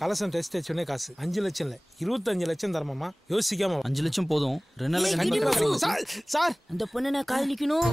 கலசம் டெஸ்ட் வச்சோடனே காசு. அஞ்சு லட்சம் இல்லை. இருபத்தஞ்சு லட்சம் தரமாமா யோசிக்காம. அஞ்சு லட்சம் போதும். ரெண்டு தரேன். Sir sir. அந்த பொண்ணை நான் காதலிக்கணும்.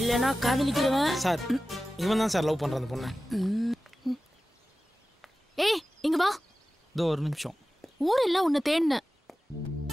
இல்லைன்னா காதலிக்கிறவன். சார் இவன் தான் சார் லவ் பண்றான் அந்த பொண்ணை. ஏய் இங்க வா. இதோ ஒரு நிமிஷம். ஊரெல்லாம் உன்னை தேடினேன்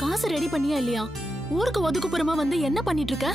காசு ரெடி பண்ணியா இல்லையா? ஊருக்கு ஒதுக்குப்புறமா வந்து என்ன பண்ணிட்டு இருக்க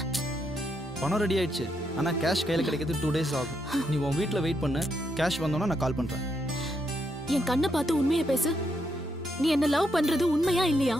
பணம் ரெடி ஆயிடுச்சு. ஆனால் கேஷ் கையில் கிடைக்கிறது டூ டேஸ் ஆகும். நீ உன் வீட்டில் வெயிட் பண்ணு. கேஷ் வந்தோன்னா நான் கால் பண்ணுறேன் என் கண்ணை பார்த்து உண்மையை பேசு. நீ என்ன லவ் பண்றது உண்மையா இல்லையா?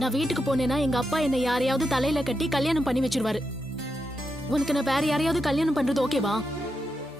நான் வீட்டுக்கு போனேன்னா எங்க அப்பா என்னை யாரையாவது தலையில கட்டி கல்யாணம் பண்ணி வச்சிருவாரு. உனக்கு நான் வேற யாரையாவது கல்யாணம் பண்றது ஓகேவா?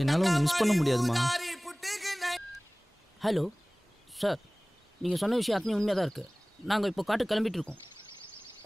என்னால் மிஸ் பண்ண முடியாதுமா. ஹலோ சார் நீங்கள் சொன்ன விஷயம் அத்தனை உண்மையாக தான் இருக்குது நாங்கள் இப்போ காட்டு கிளம்பிட்டு இருக்கோம்.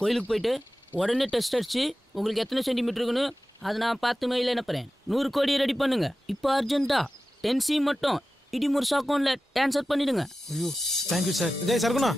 கோயிலுக்கு போயிட்டு உடனே டெஸ்ட் அடிச்சு உங்களுக்கு எத்தனை சென்டிமீட்டர் இருக்குன்னு அதை நான் பார்த்து மெயில் அனுப்புகிறேன் நூறு கோடி ரெடி பண்ணுங்க. இப்போ அர்ஜென்ட்டா டென் சி மட்டும். இடி முருசா அக்கௌண்ட்டில் ட்ரான்ஸ்ஃபர் பண்ணிடுங்க. ஐயோ தேங்க்யூ சார் இதே சர்க்குணா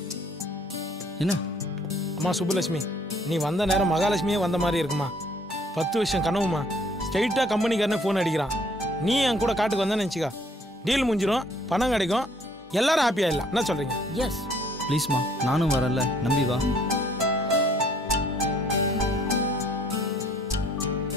என்ன? அம்மா சுப்புலட்சுமி நீ வந்த நேரம் மகாலட்சுமியே வந்த மாதிரி இருக்குமா? பத்து வருஷம் கனவுமா? ஸ்ட்ரைட்டாக கம்பெனிக்காரனே ஃபோன் அடிக்கிறான். நீ என் கூட காட்டுக்கு வந்தேன்னு நினச்சிக்கா. டீல் முடிஞ்சிரும் பணம் கிடைக்கும். எல்லாரும் ஹாப்பியாக இல்லை என்ன சொல்கிறீங்க எஸ் ப்ளீஸ்மா நானும் வரேன்ல நம்பி வா.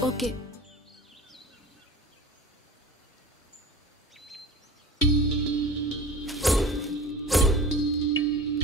ஓகே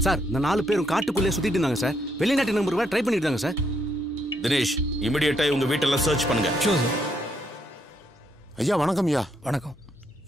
சார் இந்த நாலு பேரும் காட்டுக்குள்ளே சுத்திட்டு இருந்தாங்க சார். வெளிநாட்டு நம்பர் வேற ட்ரை பண்ணிட்டு இருந்தாங்க சார். தினேஷ் இமிடியேட்டா இவங்க வீட்டெல்லாம் சர்ச் பண்ணுங்க. ஷோ சார் ஐயா வணக்கம் ஐயா. வணக்கம்.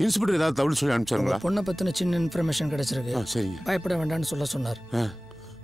இன்ஸ்பெக்டர் ஏதாவது தகவல் சொல்லி அனுப்பிச்சாருங்களா? பொண்ணை பத்தின சின்ன இன்ஃபர்மேஷன் கிடைச்சிருக்கு. சரிங்க. பயப்பட வேண்டாம்னு சொல்ல சொன்னார். ஆ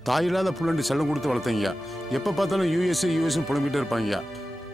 தாயில்லாத புள்ளண்டு செல்லம் கொடுத்து வளர்த்தீங்க எப்போ பார்த்தாலும் யூஎஸ் யூஎஸ் புலம்பிட்டே இருப்பாங்க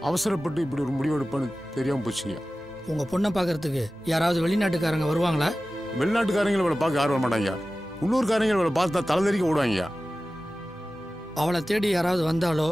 அவசரப்பட்டு இப்படி ஒரு முடிவு எடுப்பான்னு தெரியாமல் போச்சுங்க உங்க பொண்ணை பார்க்கறதுக்கு யாராவது வெளிநாட்டுக்காரங்க வருவாங்களா? வெளிநாட்டுக்காரங்களை இவளை பார்க்க ஆர்வம் மாட்டாங்க உள்ளூர்காரங்க இவளை பார்த்தா தலைதறிக்க ஓடுவாங்க. அவளை தேடி யாராவது வந்தாலோ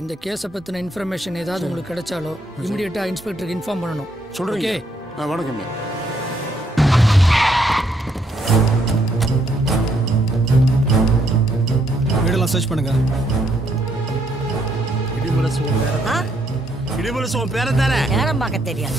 இந்த கேஸை பத்தின இன்ஃபர்மேஷன் ஏதாவது உங்களுக்கு கிடைச்சாலோ இமிடியேட்டா இன்ஸ்பெக்டருக்கு இன்ஃபார்ம் பண்ணணும். ஆ வணக்கம். வீடெல்லாம் சர்ச் பண்ணுங்க. இடிமுரசு உன் பேரன் தானே? நேரம் பார்க்க தெரியாது.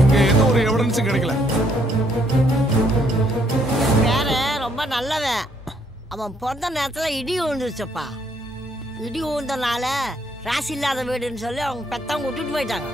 இங்கே எந்த ஒரு எவிடன்ஸும் கிடைக்கல. பேரன் ரொம்ப நல்லவன் அவன் பிறந்த நேரத்தில் இடி விழுந்துருச்சப்பா. இடி விழுந்தனால ராசி இல்லாத வீடுன்னு சொல்லி அவங்க பெத்தவங்க விட்டுட்டு போயிட்டாங்க.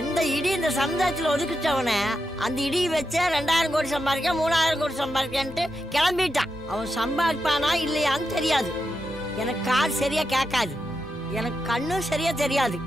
எந்த இடி இந்த சமுதாயத்தில் ஒதுக்கிச்சவனே அந்த இடி வச்சே ரெண்டாயிரம் கோடி சம்பாதிக்க மூணாயிரம் கோடி சம்பாதிக்கன்ட்டு கிளம்பிட்டான். அவன் சம்பாதிப்பானா இல்லையான்னு தெரியாது. எனக்கு காது சரியாக கேட்காது. எனக்கு கண்ணும் சரியா தெரியாது.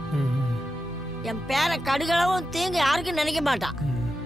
என் பேரன் கடுகளவும் தீங்கு யாருக்கும் நினைக்க மாட்டான்.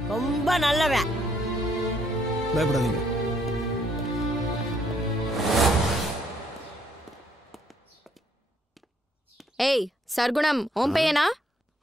ரொம்ப நல்லவன். பயப்படாதீங்க. ஏய் சர்க்குணம் உன் பையனா?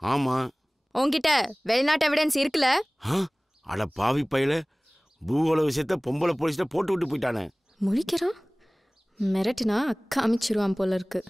ஆமா. உன்கிட்ட வெளிநாட்டு எவிடன்ஸ் இருக்குல்ல? ஆ? அட பாவி பையில. பூகோள விஷயத்த பொம்பளை போலீஸ்ல போட்டு விட்டு போயிட்டானே. முழிக்கிறான். மிரட்டினா காமிச்சிருவான் போல இருக்கு.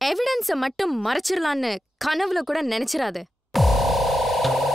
எவிடன்ஸை மட்டும் மறைச்சிடலான்னு கனவுல கூட நினைச்சிராத.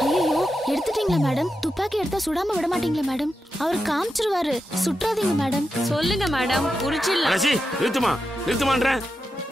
ஐயோ எடுத்துட்டீங்களா மேடம் துப்பாக்கி எடுத்தா சுடாம விட மாட்டீங்களா மேடம் அவர் காமிச்சிருவாரு. சுற்றாதீங்க மேடம் சொல்லுங்க மேடம் புரிச்சிடலாம் அலசி நிறுத்துமா? நிறுத்துமான்ற?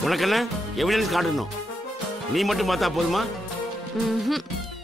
உனக்கு என்ன? எவிடன்ஸ் காட்டணும். நீ மட்டும் பார்த்தா போதுமா? ம்ஹும்.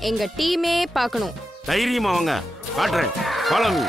எங்க டீமே பார்க்கணும். தைரியமா வாங்க. காட்டுறேன். ஃபாலோ மீ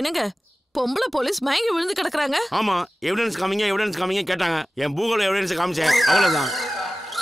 என்னங்க? பொம்பளை போலீஸ் மயங்கி விழுந்து கிடக்குறாங்க. ஆமா எவிடன்ஸ் காமிங்க எவிடன்ஸ் காமிங்க கேட்டாங்க. என் பூகோள எவிடன்ஸ் காமிச்சேன். அவ்வளவுதான்.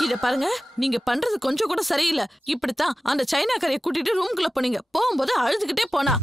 இத பாருங்க நீங்க பண்றது கொஞ்சம் கூட சரியில்லை. இப்படித்தான் அந்த சைனாக்காரைய கூட்டிட்டு ரூம்குள்ள போனீங்க. போகும்போது அழுதுகிட்டே போனா.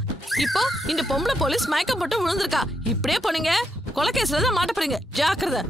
இப்போ இந்த பொம்பளை போலீஸ் மயக்கம் போட்டு விழுந்திருக்கா. இப்படியே போனீங்க. கொலைகேஸ்ல தான் மாட்ட போறீங்க. ஜாக்கிரதை.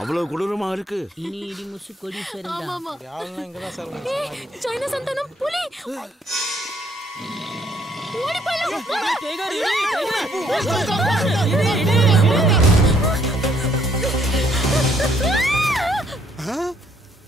அவ்வளவு கொடூரமா இருக்கு. இனி இடி முசு கொடி சைனா சந்தானம் புலி.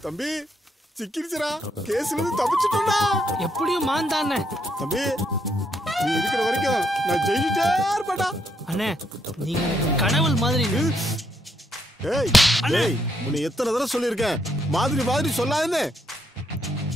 தம்பி சிக்கிருச்சுரா கேஸ்ல இருந்து தப்பிச்சிட்டோம்டா. எப்படியும் மாந்தானே தம்பி நீ இருக்கிற வரைக்கும் நான் ஜெயிச்சுட்டே இருப்பேன்டா. அண்ணே நீங்க கடவுள் மாதிரி ஏய் ஏய் உன்னை எத்தனை தடவை சொல்லியிருக்கேன்? மாதிரி மாதிரி சொல்லாதுன்னு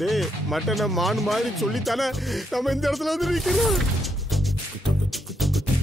டேய் மட்டனை மான் மாதிரி சொல்லித்தானே நம்ம இந்த இடத்துல வந்து நிக்கிறோம்.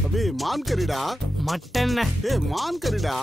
அபி மான் கறிடா? மட்டன். டேய் மான் கறிடா?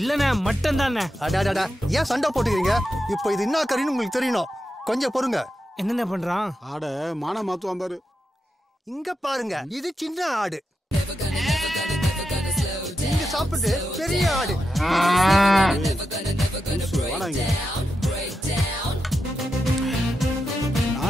இல்லண்ணே மட்டன் தானே அடாடாடா ஏன் சண்டை போட்டுக்கிறீங்க? இப்போ இது என்ன கறின்னு உங்களுக்கு தெரியணும். கொஞ்சம் பொறுங்க. என்னென்ன பண்றான்? ஆட மானா மாத்துவான் பாரு. இங்க பாருங்க இது சின்ன ஆடு. இங்க சாப்பிட்டு பெரிய ஆடு.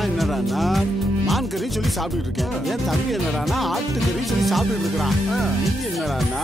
நான் மான் கறி சொல்லி சாப்பிட்டுட்டு இருக்கேன். என் தம்பி என்னடான்னா ஆட்டு கறி சொல்லி சாப்பிட்டுட்டு இருக்கிறான். நீ என்னடான்னா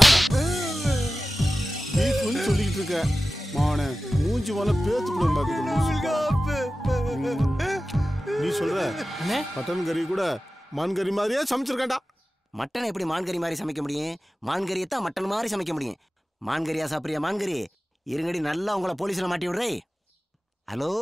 பீஃப்னு சொல்லிக்கிட்டு இருக்க. மாவனே மூஞ்சி போல பேத்து போடும் பாத்துக்க நீ சொல்ற மட்டன் கறி கூட மான் கறி மாதிரியே சமைச்சிருக்கேன்டா. மட்டன் எப்படி மான்கறி மாதிரி சமைக்க முடியும்? மான்கறியை தான் மட்டன் மாதிரி சமைக்க முடியும். மான்கறியா சாப்பிட்றியா மான்கறி? இருங்கடி நல்லா உங்களை போலீஸில் மாட்டி விடுறே ஹலோ?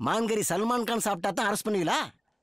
மான்கறி சல்மான் கான் சாப்பிட்டா தான் அரெஸ்ட் பண்ணுவீங்களா?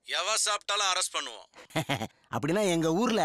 எவ சாப்பிட்டாலும் அரெஸ்ட் பண்ணுவோம். அப்படின்னா எங்க ஊர்ல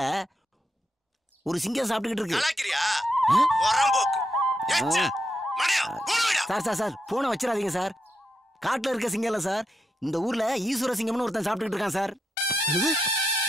ஒரு சிங்கம் சாப்பிட்டுக்கிட்டு இருக்கு. சார் சார் சார் போனை வச்சிடாதீங்க சார். காட்டுல இருக்க சிங்கம் இல்ல சார். இந்த ஊர்ல ஈஸ்வர சிங்கம்னு ஒருத்தன் சாப்பிட்டுக்கிட்டு இருக்கான் சார்.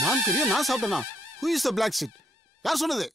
மான் கறியை நான் சாப்பிட்டேனா? Who is the black sheep யார் சொன்னது?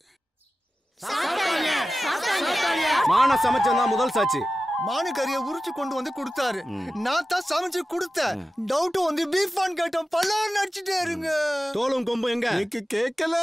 மான சமைச்சா முதல் சாட்சி. மானு கறியை உரிச்சு கொண்டு வந்து கொடுத்தாரு. நான் தான் சமைச்சு கொடுத்தேன். டவுட் வந்து பீஃபான் கேட்டோம். பல்லாறு நடிச்சுட்டே இருங்க. தோலும் கொம்பு எங்க? எனக்கு கேட்கல.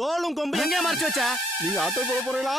தோலும் கொம்பு எங்க மறைச்சு வச்ச? நீங்க ஆட்டோ போட போறீங்களா?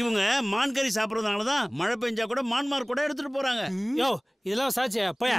இவங்க மான் கறி சாப்பிடுறதுனால தான் மழை பெஞ்சா கூட மான்மார் கூட எடுத்துட்டு போறாங்க. யோ இதெல்லாம் சாட்சியா போயா?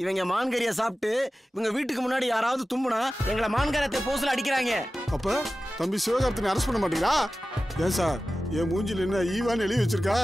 இவங்க மான்கறியை சாப்பிட்டு இவங்க வீட்டுக்கு முன்னாடி யாராவது தும்முனா எங்களை மான்கரத்தை போஸ்ல அடிக்கிறாங்க. அப்ப தம்பி சிவகார்த்தினை அரெஸ்ட் பண்ண மாட்டீங்களா? ஏன் சார் என் மூஞ்சில என்ன ஈவான்னு எழுதி வச்சிருக்கா?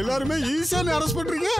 எல்லாருமே ஈஸியான்னு அரெஸ்ட் பண்றீங்க?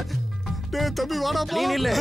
டேய் தம்பி வாடா போ நீ நில்லு.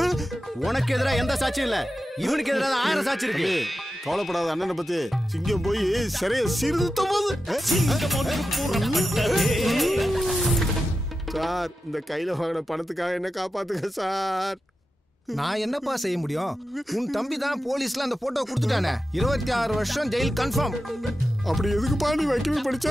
உனக்கு எதிரா எந்த சாட்சியும் இல்ல. இவனுக்கு எதிராக ஆயிரம் சாட்சி இருக்கு. கவலைப்படாத அண்ணனை பத்தி. சிங்கம் போய் சிறைய சீர்திருத்த போது. சார் இந்த கையில வாங்கின பணத்துக்காக என்ன காப்பாத்துங்க சார். நான் என்னப்பா செய்ய முடியும்? உன் தம்பி தான் போலீஸ்ல அந்த போட்டோ கொடுத்துட்டானே. இருபத்தி ஆறு வருஷம் ஜெயில் கன்ஃபார்ம் அப்படி எதுக்குப்பா நீ வக்கீல் படிச்ச?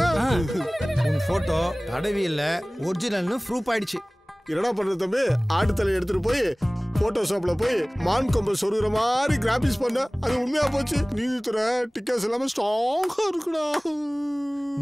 உன் போட்டோ தடவி இல்ல ஒரிஜினல்னு ப்ரூஃப் ஆயிடுச்சு. என்னடா பண்ற தம்பி? ஆட்டு தலை எடுத்துட்டு போய் போட்டோ ஷாப்ல போய் மான் கொம்பை சொருகிற மாதிரி கிராபிக்ஸ் பண்ண. அது உண்மையா போச்சு? நீதித்துறை டிக்கெட்ஸ் எல்லாமே ஸ்ட்ராங்கா இருக்குடா.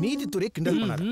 நீதித்துறை கிண்டல் பண்ணாரு.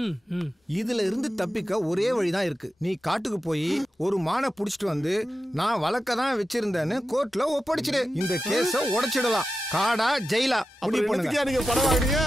இதுல இருந்து தப்பிக்க ஒரே வழிதான் இருக்கு. நீ காட்டுக்கு போய் ஒரு மானை புடிச்சிட்டு வந்து நான் வழக்க தான் வச்சிருந்தேன்னு கோர்ட்ல ஒப்படைச்சிடு. இந்த கேஸ உடைச்சிடலாம். காடா ஜெயிலா. அப்புறம் பண்ணுங்க. நீங்க படம் வாங்குறீங்க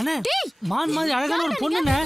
அண்ணே மான் மாதிரி அழகான ஒரு பொண்ணுண்ணே.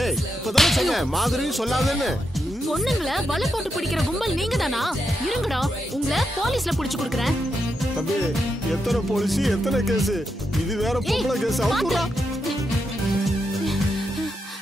ஏய் இப்பதானே சொன்னேன் மாதிரியும் சொல்லாதேன்னு. பொண்ணுங்கள வலை போட்டு பிடிக்கிற கும்பல் நீங்க தானா இருங்கடா உங்களை போலீஸ்ல புடிச்சு கொடுக்குறேன். தம்பி எத்தனை போலீஸ் எத்தனை கேஸ் இது வேற பொம்பளை கேஸ் அவுக்குறா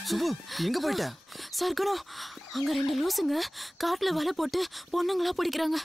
சுபு எங்க போயிட்ட? சர்க்குணம். அங்க ரெண்டு லூசுங்க. காட்டுல வலை போட்டு பொண்ணுங்களா பிடிக்கிறாங்க.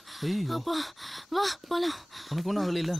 அப்பா வா போலாம். உனக்கு ஒன்றும் ஆகல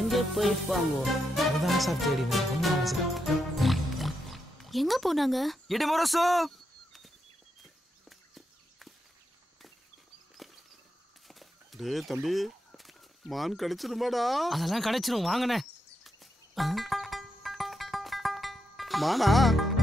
எங்க போயிருப்பாங்க அதுதான் சார் எங்க போனாங்க? இடிமுரசு டேய் தம்பி மான் கிடைச்சிருமாடா. அதெல்லாம் கிடைச்சிரும் வாங்கண்ணே மானா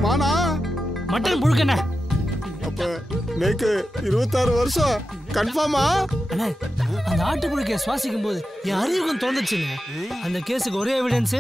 மானா. மட்டன் புழுக்கண்ணே. அப்ப நேக்கு இருபத்தாறு வருஷம் கன்ஃபார்மா? அண்ணே அந்த ஆட்டு புழுக்கைய சுவாசிக்கும் போது என் அறிவுக்கும் தோணுச்சுங்க அந்த கேஸுக்கு ஒரே எவிடன்ஸ்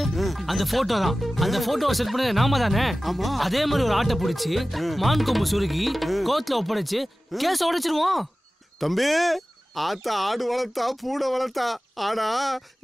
அந்த போட்டோ தான். அந்த போட்டோவை செட் பண்ணது நாம தானே? அதே மாதிரி ஒரு ஆட்டை பிடிச்சி மான் கொம்பு சுருகி கோர்ட்ல ஒப்படைச்சு கேஸ உடைச்சிருவோம். தம்பி ஆத்தா ஆடு வளர்த்தா பூனை வளர்த்தா. ஆனா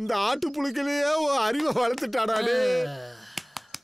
இந்த ஆட்டு புழுக்கிலேயே அறிவை வளர்த்துட்டாடா டே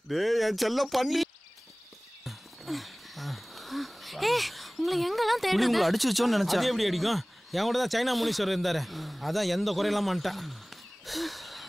டேய் என் செல்ல பண்ணி. ஏ உங்களை எங்கெல்லாம் தேடுறது உங்களை அடிச்சிருச்சோன்னு நினைச்சேன். எப்படி அடிக்கும்? என் கூட தான் சைனா முனீஸ்வரர் இருந்தாரு. அதான் எந்த குறையெல்லாம் பண்ணிட்டான்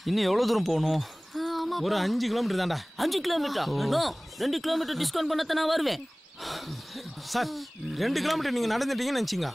இன்னும் எவ்வளவு தூரம் போகணும்? ஒரு அஞ்சு கிலோமீட்டர் தான்டா. அஞ்சு கிலோமீட்டர்? நோ ரெண்டு கிலோமீட்டர் டிஸ்கவுண்ட் பண்ணத்தான் நான் வருவேன். சார் ரெண்டு கிலோமீட்டர் நீங்க நடந்துட்டீங்கன்னு நினச்சிங்க.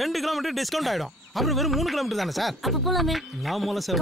ரெண்டு கிலோமீட்டர் டிஸ்கவுண்ட் ஆயிடும். அப்புறம் வெறும் மூணு கிலோமீட்டர் தானே சார்? அப்ப போலாமே. நான் மூலம் சார்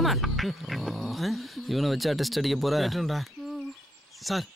இவனை வச்சா டெஸ்ட் அடிக்க கேட்டுன்றா சார்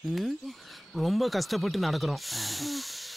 ரொம்ப கஷ்டப்பட்டு நடக்கிறோம்.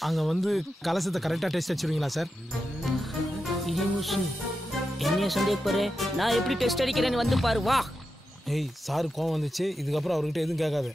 அங்க வந்து கலசத்தை கரெக்டாக டெஸ்ட் வச்சிருவீங்களா சார்? என்னைய சந்தேகப்படுற? நான் எப்படி டெஸ்ட் அடிக்கிறேன்னு வந்து பாரு வா. ஏய் சார் கோவம் வந்துச்சு. இதுக்கப்புறம் அவர்கிட்ட எதுவும் கேட்காது.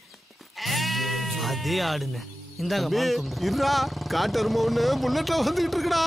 அதே ஆடுங்க இந்தாங்க இருடா காட்டெருமை ஒண்ணு புல்லட்ல வந்துகிட்டு இருக்குடா.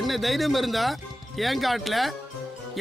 என்ன தைரியம் இருந்தா என் காட்டில்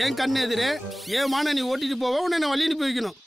என் கண் எதிரே என் மான நீ ஓட்டிட்டு போவ? உன்னை நான் வழி அனுப்பி வைக்கணும்.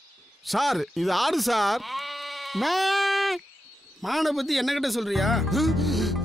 சார் இது ஆடு சார். மானை பத்தி என்ன கிட்ட சொல்றியா?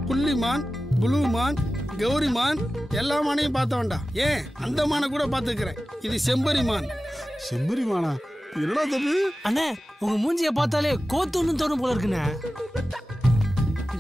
புள்ளி மான் புளு மான் கௌரி மான் எல்லா மானையும் பார்த்த வேண்டாம். ஏன்? அந்த மானை கூட பார்த்துக்கிறேன். இது செம்பரி மான். செம்பரி மானா? என்னடா தம்பி அண்ணே உங்க மூஞ்சிய பார்த்தாலே கோத்துன்னு தோணும் போல இருக்குண்ணே.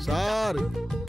சார்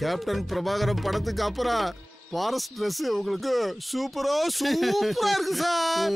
கேப்டன் பிரபாகரன் படத்துக்கு அப்புறம் ஃபாரஸ்ட் ட்ரெஸ் உங்களுக்கு சூப்பரா சூப்பரா இருக்கு சார்.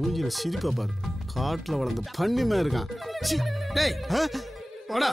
மூஞ்சில சிரிப்பா பாரு. காட்டுல வளர்ந்த பண்ணிமே இருக்கான். சி. டேய் வாடா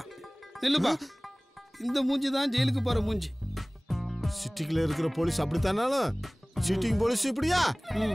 நில்லுப்பா. இந்த மூஞ்சி தான் ஜெயிலுக்கு போற மூஞ்சி. சிட்டிக்குள்ள இருக்கிற போலீஸ் அப்படித்தானாலும் சீட்டிங் போலீஸ் இப்படியா?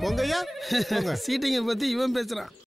போங்கய்யா போங்க சீட்டிங்கை பத்தி இவன் பேசுறான்.